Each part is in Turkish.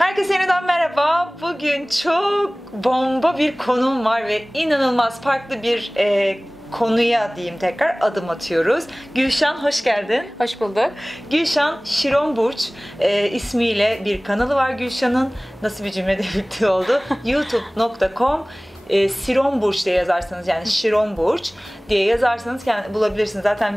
Herkese yeniden merhaba. Bugün çok bomba bir konum var ve inanılmaz farklı bir e, konuya diyeyim tekrar adım atıyoruz. Gülşen hoş geldin. Hoş bulduk. Gülşen Şiron Burç e, ismiyle bir kanalı var Gülşen'in. Nasıl bir cümlede bitti oldu. youtube.com e, Siron Burç diye yazarsanız yani Şiron Burç diye yazarsanız kendi, bulabilirsiniz. Zaten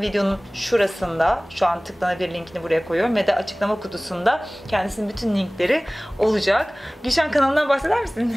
videonun şurasında şu an tıklanabilir linkini buraya koyuyorum ve de açıklama kutusunda kendisinin bütün linkleri olacak. Gülşen kanalından bahseder misin?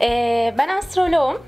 Ee, ben astroloğum.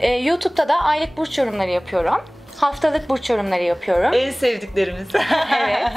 Ee, YouTube'da da aylık burç yorumları yapıyorum. Haftalık burç yorumları yapıyorum. en sevdiklerimiz. evet.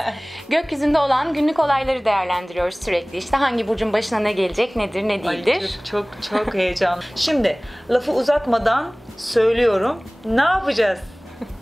Gökyüzünde olan günlük olayları değerlendiriyoruz sürekli. İşte hangi burcun başına ne gelecek, nedir, ne Ay, değildir. çok çok, çok heyecanlı. Şimdi lafı uzatmadan söylüyorum. Ne yapacağız?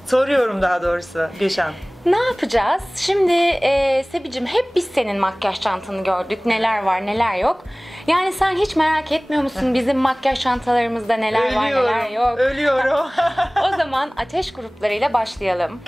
Soruyorum daha doğrusu Gülşen. Ne yapacağız? Şimdi e, Sebicim hep biz senin makyaj çantanı gördük. Neler var, neler yok. Yani sen hiç merak etmiyor musun bizim makyaj çantalarımızda neler var, neler yok? Ölüyorum. o zaman ateş gruplarıyla başlayalım.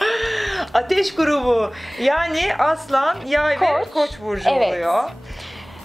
Ateş grubu. Yani Aslan, Yay ve Koç. Koç burcu Evet. oluyor.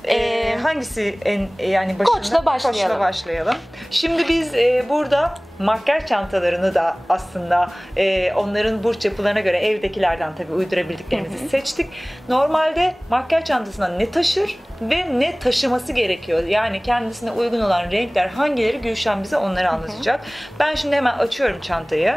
Ee, Ee, hangisi en yani başında? Koç'la başlayalım. Koç'la başlayalım. Şimdi biz e, burada makyaj çantalarını da aslında e, onların burç yapılarına göre evdekilerden tabii uydurabildiklerimizi seçtik. Normalde makyaj çantasına ne taşır ve ne taşıması gerekiyor. Yani kendisine uygun olan renkler hangileri Gülşen bize onları anlatacak. Ben şimdi hemen açıyorum çantayı.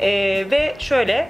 E, ve şöyle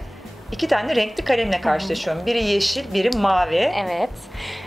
iki tane renkli kalemle karşılaşıyorum. Biri yeşil, biri mavi. Evet.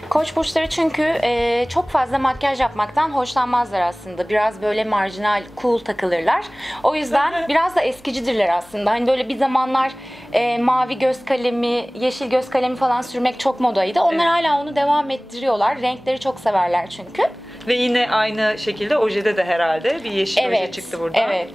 Koç burçları çünkü e, çok fazla makyaj yapmaktan hoşlanmazlar aslında. Biraz böyle marjinal, cool takılırlar. O yüzden biraz da eskicidirler aslında. Hani böyle bir zamanlar e, mavi göz kalemi, yeşil göz kalemi falan sürmek çok modaydı. Onlar Evet. hala onu devam ettiriyorlar. Renkleri çok severler çünkü. Ve yine aynı şekilde ojede de herhalde bir yeşil oje çıktı buradan. Evet.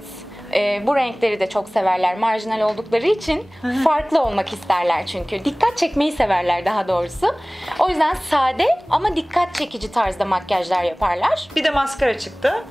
E, bu renkleri de çok severler. Marjinal oldukları için farklı olmak isterler çünkü. Dikkat çekmeyi severler daha doğrusu. O yüzden sade ama dikkat çekici tarzda makyajlar yaparlar. Bir de maskara çıktı.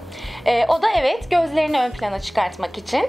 E, o da evet gözlerini ön plana çıkartmak için.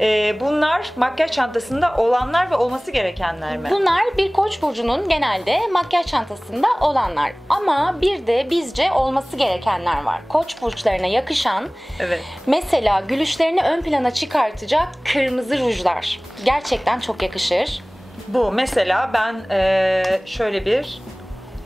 Ee, bunlar makyaj çantasında olanlar ve olması gerekenler mi? Bunlar bir koç burcunun genelde makyaj çantasında olanlar. Ama bir de bizce olması gerekenler var. Koç burçlarına yakışan Evet. Mesela gülüşlerini ön plana çıkartacak kırmızı rujlar. Gerçekten çok yakışır. Bu mesela ben eee, şöyle bir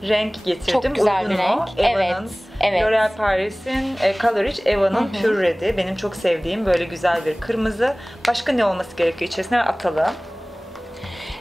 renk getirdim. Çok güzel Uygun bir renk. Eva'nın, evet. L'Oreal Paris'in e, Color Rich Eva'nın Pure Red'i. Benim çok sevdiğim böyle güzel bir kırmızı. Başka ne olması gerekiyor içerisine atalım.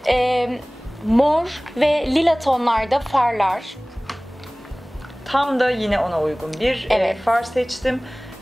Ee, mor ve lila tonlarda farlar. Tam da yine ona uygun bir e, Evet. far seçtim.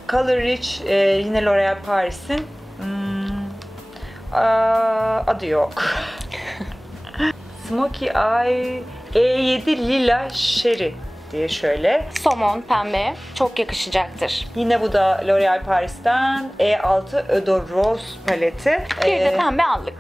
Color Rich e, yine L'Oreal Paris'in hmm, aa, adı yok. Smoky Eye E7 Lila Sherry diye şöyle. Somon pembe çok yakışacaktır. Yine bu da L'Oreal Paris'ten E6 Eau Rose paleti. Bir de Ee, pembe allık.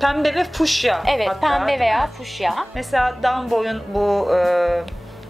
pembe ve fuşya. Evet hatta. pembe veya fuşya. Mesela Damboy'un bu e,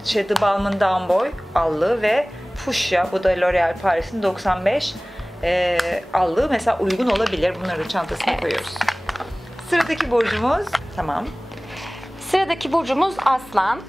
şey The Balm'ın Damboy allığı ve Fuchsia bu da L'Oreal Paris'in 95 e, allığı mesela uygun olabilir. Bunları çantasına Evet. koyuyoruz. Sıradaki burcumuz tamam. Sıradaki burcumuz aslan.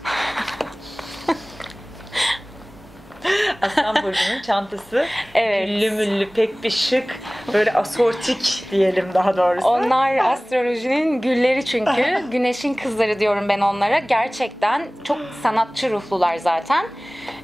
Aslan burcunun çantası. Evet. Güllü müllü pek bir şık böyle asortik diyelim daha doğrusu. Onlar astrolojinin gülleri çünkü. Güneşin kızları diyorum ben onlara. Gerçekten çok sanatçı ruhlular zaten.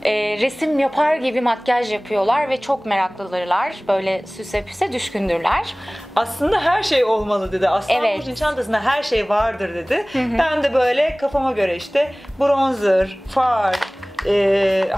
Ee, resim yapar gibi makyaj yapıyorlar ve çok meraklıdırlar. Böyle süse püse düşkündürler. Aslında her şey olmalı dedi. Aslan Evet. Burcu'nun çantasında her şey vardır dedi. Ben de böyle kafama göre işte bronzer, far, e,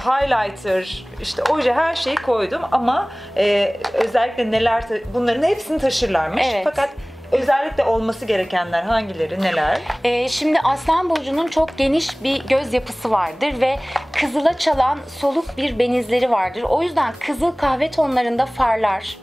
highlighter, işte oje her şeyi koydum ama e, özellikle neler bunların hepsini taşırlarmış. Evet. Fakat özellikle olması gerekenler hangileri, neler? Ee, şimdi Aslan Burcu'nun çok geniş bir göz yapısı vardır ve kızıla çalan soluk bir benizleri vardır. O yüzden kızıl kahve tonlarında farlar,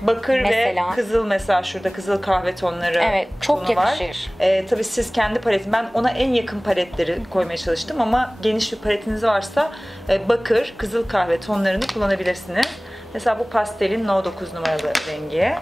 Bakır Mesela. ve kızıl mesela şurada kızıl kahve tonları Evet, çok var. yakışır. Ee, tabii siz kendi palet, ben ona en yakın paletleri koymaya çalıştım ama geniş bir paletiniz varsa e, bakır, kızıl kahve tonlarını kullanabilirsiniz. Mesela bu pastelin No 9 numaralı rengi.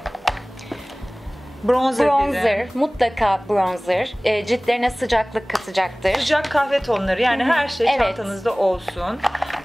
Bronzer, Bronzer, dedim. mutlaka bronzer. E, ciltlerine sıcaklık katacaktır. Sıcak kahve tonları yani her şey Evet. çantanızda olsun.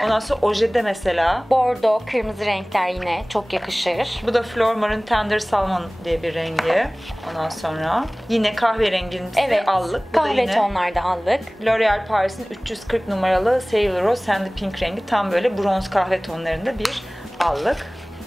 Ondan sonra ojede mesela. Bordo, kırmızı renkler yine çok yakışır. Bu da Flormar'ın Tender Salmon diye bir rengi. Ondan sonra yine kahverengimsi Evet, allık. Bu kahve yine tonlarda aldık. L'Oreal Paris'in 340 numaralı Sailor Rose Sandy Pink rengi. Tam böyle bronz kahve tonlarında bir allık.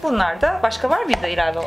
Bunlar da başka var mıydı ilave?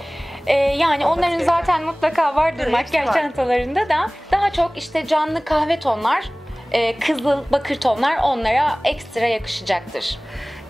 Ee, yani Olması onların gereken. zaten mutlaka vardır hepsi makyaj var. çantalarında da. Daha çok işte canlı kahve tonlar, e, kızıl, bakır tonlar onlara ekstra yakışacaktır.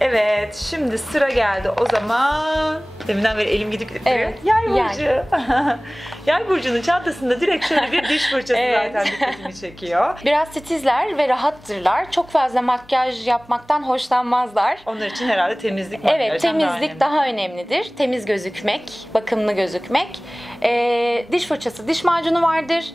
Evet, şimdi sıra geldi o zaman. Deminden beri elim gidip gidip duruyor. Evet, Yay burcu. Yay burcunun çantasında direkt şöyle bir diş fırçası Evet. zaten dikkatimi çekiyor. Biraz titizler ve rahattırlar. Çok fazla makyaj yapmaktan hoşlanmazlar. Onlar için herhalde temizlik makyajdan Evet, daha temizlik önemli. daha önemlidir. Temiz gözükmek, bakımlı gözükmek. Ee, diş fırçası, diş macunu vardır.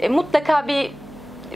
E, mutlaka bir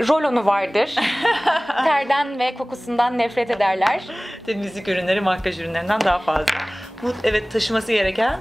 rolonu vardır. Terden ve kokusundan nefret ederler. Temizlik ürünleri makyaj ürünlerinden daha fazla. Bu evet taşıması gereken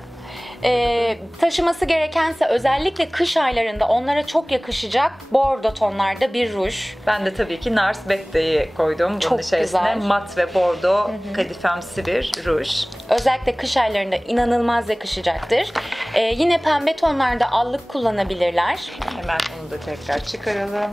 Ee, taşıması gerekense özellikle kış aylarında onlara çok yakışacak bordo tonlarda bir ruj. ben de tabii ki Nars Bette'yi koydum bunun Çok içerisine. güzel. Mat ve bordo kadifemsi bir ruj. Özellikle kış aylarında inanılmaz yakışacaktır. Ee, yine pembe tonlarda allık kullanabilirler. Hemen onu da tekrar çıkaralım.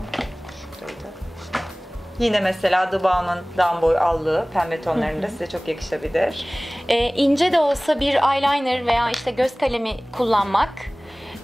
Yine mesela The Balm'ın down boy allığı pembe tonlarında size çok yakışabilir. Ee, ince de olsa bir eyeliner veya işte göz kalemi kullanmak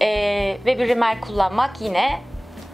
ee, ve bir rimel kullanmak yine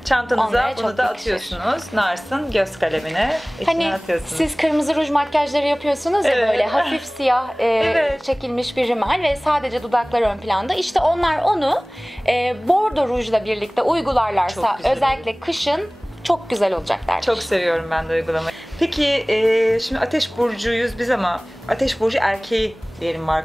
Çantanıza Onlara bunu çok da yakışır. atıyorsunuz. Nars'ın göz kalemine içine Hani atıyorsunuz. siz kırmızı ruj makyajları yapıyorsunuz ya Evet. böyle hafif siyah e, Evet. çekilmiş bir rimel ve sadece dudaklar ön planda. İşte onlar onu e, bordo rujla birlikte uygularlarsa Çok güzel özellikle kışın çok güzel olacaklar. Çok seviyorum ben de uygulamayı. Peki e, şimdi ateş burcuyuz biz ama ateş burcu erkeği diyelim var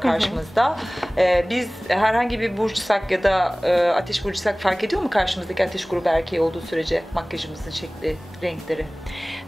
karşımızda. E, biz herhangi bir burçsak ya da e, ateş burçsak fark ediyor mu karşımızdaki ateş grubu erkeği olduğu sürece makyajımızın şekli, renkleri?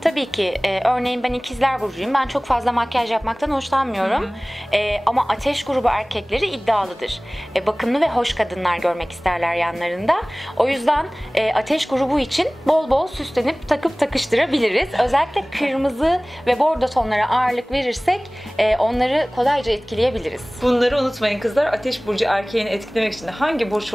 Tabii ki e, örneğin ben ikizler burcuyum. Ben çok fazla makyaj yapmaktan hoşlanmıyorum. E, ama ateş grubu erkekleri iddialıdır. E, bakımlı ve hoş kadınlar görmek isterler yanlarında. O yüzden e, ateş grubu için bol bol süslenip takıp takıştırabiliriz. Özellikle kırmızı ve bordo tonlara ağırlık verirsek e, onları kolayca etkileyebiliriz. Bunları unutmayın kızlar. Ateş burcu erkeğini etkilemek için de hangi burç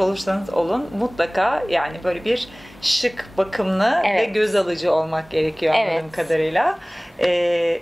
olursanız olun mutlaka yani böyle bir şık, bakımlı ve Evet. göz alıcı olmak gerekiyor anladığım kadarıyla. Ee,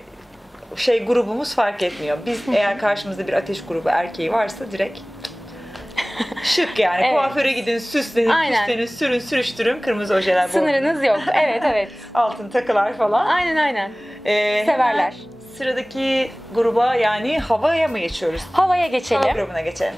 şey grubumuz fark etmiyor. Biz eğer karşımızda bir ateş grubu erkeği varsa direkt şık yani. Evet. Kuaföre gidin, süslenin, Aynen. süslenin, sürün, sürüştürün. Kırmızı ojeler, Sınırınız yok. Evet evet. altın takılar falan. Aynen aynen. Ee, Severler. Sıradaki gruba yani havaya mı geçiyoruz? Havaya Hava geçelim. grubuna geçelim.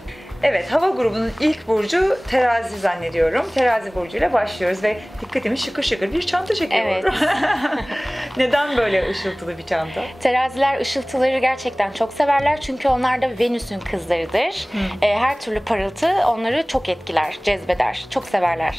Evet, hava grubunun ilk burcu terazi zannediyorum. Terazi burcuyla başlıyoruz ve dikkatimi şıkır şıkır bir çanta çekiyor. Evet. Neden böyle ışıltılı bir çanta? Teraziler ışıltıları gerçekten çok severler çünkü onlar da Venüs'ün kızlarıdır. E, her türlü parıltı onları çok etkiler, cezbeder. Çok severler.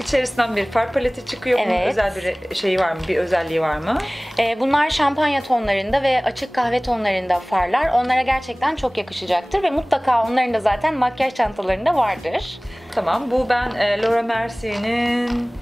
İçerisinden bir far paleti çıkıyor. Bunun Evet. özel bir şeyi var mı? Bir özelliği var mı? E, bunlar şampanya tonlarında ve açık kahve tonlarında farlar. Onlara gerçekten çok yakışacaktır ve mutlaka onların da zaten makyaj çantalarında vardır. Tamam. Bu ben e, Laura Mercier'in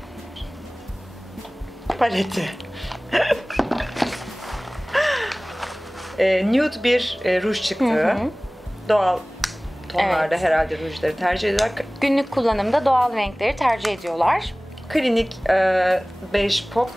paleti. e, nude bir e, ruj çıktı. Doğal tonlarda Evet. herhalde rujları tercih ediyorlar. Günlük kullanımda doğal renkleri tercih ediyorlar. Klinik e, beige pop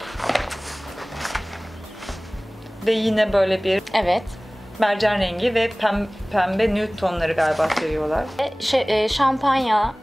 ve yine böyle bir Evet. mercan rengi ve pem, pembe nude tonları galiba seviyorlar. E, şey, e, şampanya,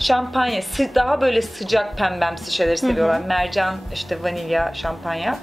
Şampanya, daha böyle sıcak pembemsi şeyleri seviyorlar. Mercan, işte vanilya, şampanya.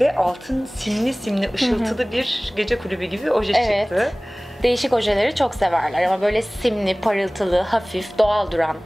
Ve altın simli simli ışıltılı bir gece kulübü gibi oje Evet. çıktı. Değişik ojeleri çok severler ama böyle simli, parıltılı, hafif, doğal duran.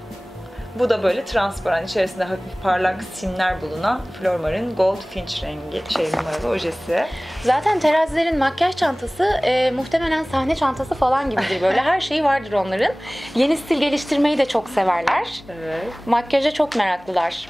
Bu da böyle transparan, içerisinde hafif parlak simler bulunan Flormar'ın Gold Finch rengi şey numaralı ojesi. Zaten terazilerin makyaj çantası e, muhtemelen sahne çantası falan gibidir böyle. Her şeyi vardır onların. Yeni stil geliştirmeyi de çok severler. Evet. Makyaja çok meraklılar.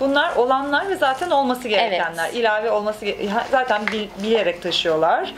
Bunlar olanlar ve zaten olması gerekenler. Evet. İlave olması zaten bil- bilerek taşıyorlar.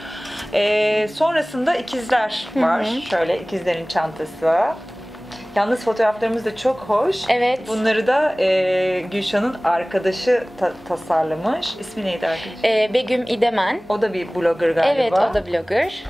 Ee, sonrasında ikizler var. Şöyle ikizlerin çantası. Yalnız fotoğraflarımız da çok hoş. Evet. Bunları da e, Gülşah'ın arkadaşı ta- tasarlamış. İsmi neydi arkadaş? Ee, Begüm İdemen. O da bir blogger galiba. Evet o da blogger.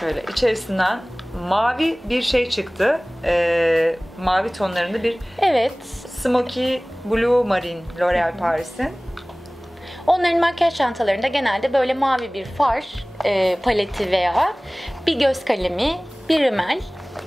Şöyle içerisinden mavi bir şey çıktı. E, mavi tonlarında bir Evet. Smoky Blue Marine L'Oreal Paris'in. Onların makyaj çantalarında genelde böyle mavi bir far e, paleti veya bir göz kalemi, bir rimel,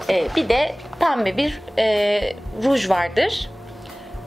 e, bir de pembe bir e, ruj vardır.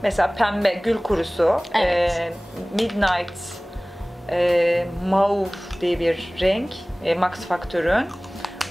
Mesela pembe gül kurusu, Evet. e, Midnight e, Mauve diye bir renk, e, Max Factor'ün.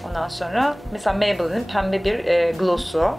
Ondan sonra mesela Maybelline'in pembe bir e, gloss'u.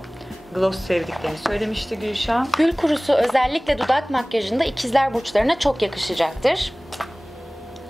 Gloss sevdiklerini söylemişti Gülşah. Gül kurusu özellikle dudak makyajında ikizler burçlarına çok yakışacaktır.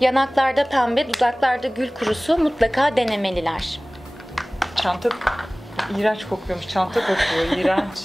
Yanaklarda pembe, dudaklarda gül kurusu mutlaka denemeliler. Çanta iğrenç kokuyormuş. Çanta kokuyor. iğrenç.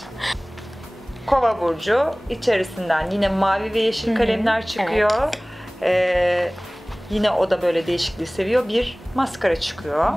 Kova burcu içerisinden yine mavi ve yeşil kalemler çıkıyor. Ee, yine o da böyle değişikliği seviyor. Bir maskara çıkıyor.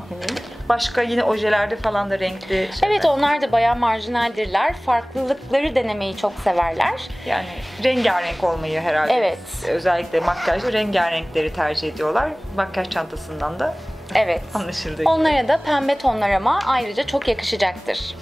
Başka yine ojelerde falan da renkli şeyler. Evet onlar da bayağı marjinaldirler. Farklılıkları denemeyi çok severler. Yani rengarenk olmayı herhalde. Evet. Özellikle makyajda rengarenkleri tercih ediyorlar. Makyaj çantasından da Evet. anlaşıldı. Onlara da pembe tonlar ama ayrıca çok yakışacaktır.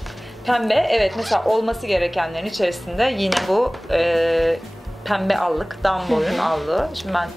Pembe evet mesela olması gerekenlerin içerisinde yine bu e, pembe allık, dam boyun allığı. Şimdi ben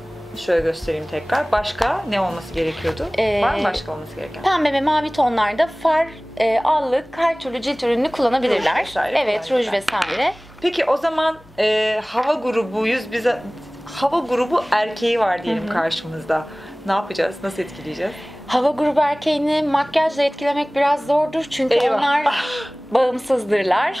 şöyle göstereyim tekrar. Başka ne olması gerekiyordu? Ee, Var mı başka olması gereken? Pembe ve mavi tonlarda far, e, allık, her türlü cilt ürününü kullanabilirler. Ruj vesaire evet, ruj kullanabilirler. vesaire. Peki o zaman e, hava grubuyuz. Bize hava grubu erkeği var diyelim karşımızda. Ne yapacağız? Nasıl etkileyeceğiz? Hava grubu erkeğini makyajla etkilemek biraz zordur çünkü Eyvah. onlar bağımsızdırlar.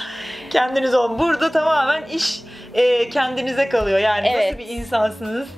Kendiniz olun. Burada tamamen iş e, kendinize kalıyor. Yani Evet. nasıl bir insansınız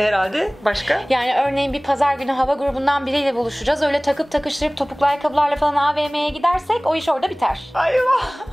herhalde. Başka? Yani örneğin bir pazar günü hava grubundan biriyle buluşacağız. Öyle takıp takıştırıp topuklu ayakkabılarla falan AVM'ye gidersek o iş orada biter. Ayvah!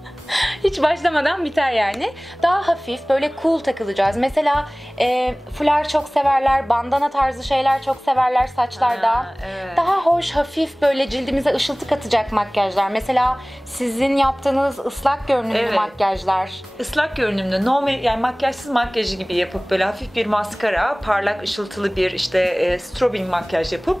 Hiç başlamadan biter yani. Daha hafif, böyle cool takılacağız. Mesela e, fular çok severler, bandana tarzı şeyler çok severler saçlarda. Ha, evet. Daha hoş, hafif böyle cildimize ışıltı katacak makyajlar. Mesela sizin yaptığınız ıslak görünümlü Evet. makyajlar. Islak görünümlü, normal yani makyajsız makyajı gibi yapıp böyle hafif bir maskara, parlak ışıltılı bir işte e, strobing makyaj yapıp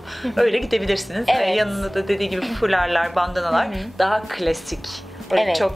öyle gidebilirsiniz. Evet. E, yanında da dediği gibi fularlar, bandanalar daha klasik. Böyle Evet. çok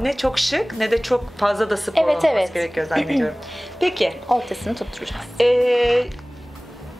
e, ne çok şık ne de çok fazla da spor Evet, olması evet. gerekiyor zannediyorum. Peki, Ortasını tutturacağız. Ee,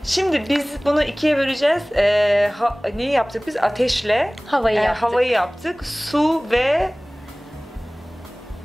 şimdi biz bunu ikiye böleceğiz. Ee, ha- neyi yaptık biz? Ateşle Havayı e, yaptık. havayı yaptık. Su ve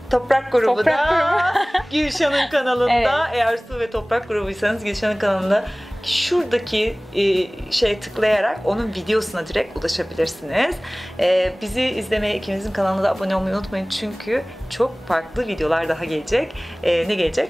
Toprak grubu Toprak da Gülşah'ın kanalında. Evet. Eğer su ve toprak grubuysanız Gülşah'ın kanalında şuradaki e, şeye tıklayarak onun videosuna direkt ulaşabilirsiniz. E, bizi izlemeye ikimizin kanalına da abone olmayı unutmayın çünkü çok farklı videolar daha gelecek. E, ne gelecek?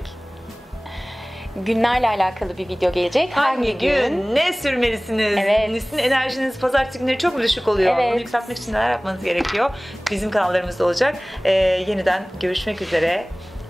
Günlerle alakalı bir video gelecek. Hangi gün ne sürmelisiniz? Evet. Sizin enerjiniz pazartesi günleri çok mu düşük oluyor? Evet. Onu yükseltmek için neler yapmanız gerekiyor? Bizim kanallarımızda olacak. Ee, yeniden görüşmek üzere.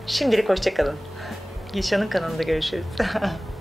Şimdilik hoşçakalın. Gülşah'ın kanalında görüşürüz.